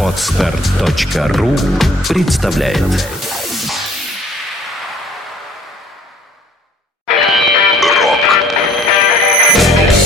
Отстар.ру представляет. Рок.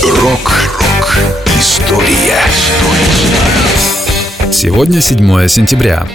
Рок-рок История. Сегодня 7 сентября.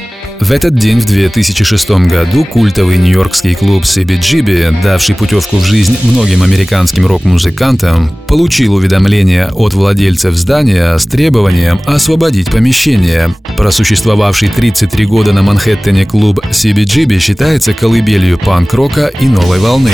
В этот день в 2006 году культовый нью-йоркский клуб CBGB, давший путевку в жизнь многим американским рок-музыкантам, получил уведомление от владельцев здания с требованием освободить помещение. Просуществовавший 33 года на Манхэттене клуб CBGB считается колыбелью панк-рока и новой волны.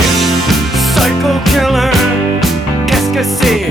Qu'est-ce que c'est?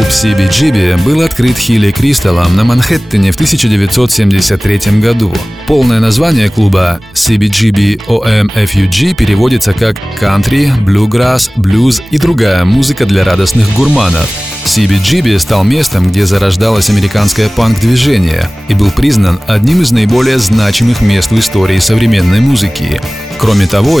Клуб CBGB был открыт Хилли Кристаллом на Манхэттене в 1973 году. Полное название клуба CBGB OMFUG переводится как «Country, Bluegrass, Blues и другая музыка для радостных гурманов». CBGB стал местом, где зарождалось американское панк-движение и был признан одним из наиболее значимых мест в истории современной музыки. Кроме того,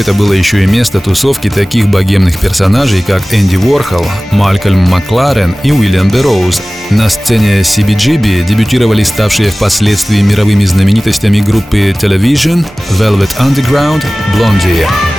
это было еще и место тусовки таких богемных персонажей, как Энди Уорхол, Малькольм Макларен и Уильям Берроуз. На сцене CBGB дебютировали ставшие впоследствии мировыми знаменитостями группы Television, Velvet Underground, Blondie.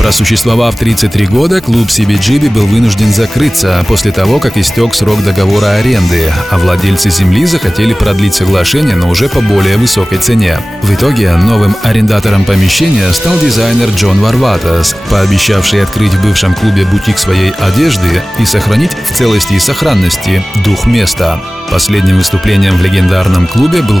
Просуществовав 33 года, клуб CBGB был вынужден закрыться после того, как истек срок договора аренды, а владельцы земли захотели продлить соглашение, но уже по более высокой цене. В итоге новым арендатором помещения стал дизайнер Джон Варватас, пообещавший открыть в бывшем клубе бутик своей одежды и сохранить в целости и сохранности дух места. Последним выступлением в легендарном клубе был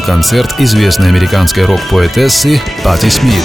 концерт известной американской рок-поэтессы Патти Смит.